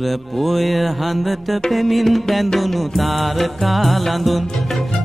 හඳට පෙමින් බැඳුණු තාරකා ලඳුන්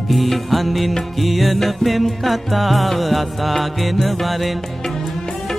ගී හඳින් කියන පෙම් කතාව අසාගෙන වරෙන්.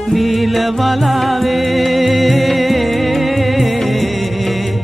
නීල වලාවේ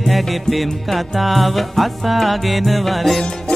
ඇගේ පෙම් කතාව අසාගෙන වරෙන්.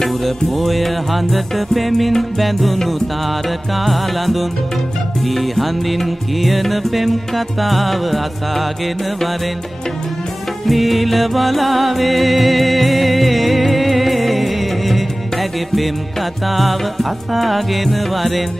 පුරපෝය හඳට පෙමින් බැඳුණු තාරකා ලඳුන් ඊ හඳින් කියන පෙම් කතාව අසාගෙන වරෙන්. නීල බලාවේ ඇගේ පෙම් කතාව අසාගෙන වරෙන්.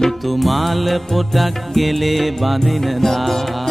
මුතුමාල පොටක් ගෙලේ බඳිනදා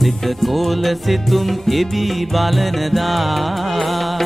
සිත කෝල සිතුම් එබී බලනදා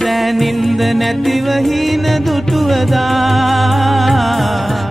දැනින්ද නැතිව හීන දුටුවදා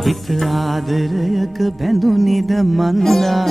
හිත ආදරයක බැඳුනිද මන්දා.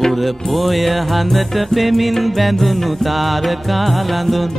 පුරපෝය හඳට පෙමින් බැඳුණු තාරකා ලඳුන්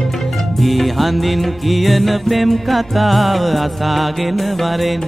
ගී හඳින් කියන පෙම් කතාව අසාගෙන වරෙන්.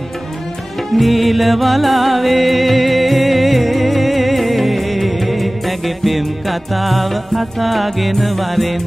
නීල වලාවේ ඇගේ පෙම් කතාව අසාගෙන වරෙන්.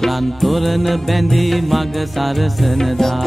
රන්තොරන බැඳී මග සරසනදා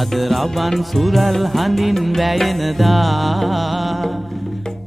අද රවන් සුරල් හඳින් වැයනදා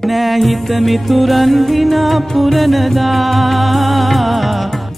නෑහිත මිතුරන් හිනා පුරනදා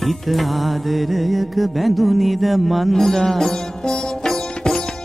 හිත ආදරයක බැඳුනිද මන්දා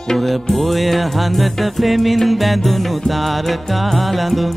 පුරපෝය හඳට පෙමින් බැඳුණු තාරකා ලඳුන්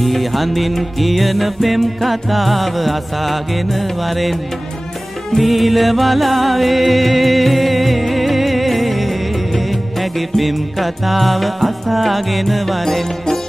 ඊ හඳින් කියන පෙම් කතාව අසාගෙන වරෙන්. නීල වලාවේ ඇගේ පෙම් කතාව අසාගෙන වරෙන්.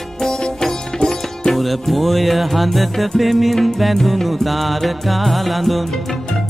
පුරපෝය හඳට පෙමින් බැඳුණු තාරකා ලඳුන්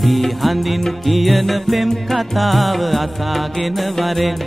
ඊ හඳින් කියන පෙම් කතාව අසාගෙන වරෙන්.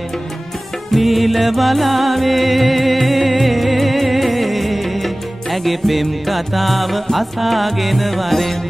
නීල බලාවේ ඇගේ පෙම් කතාව අසාගෙන වරෙන්.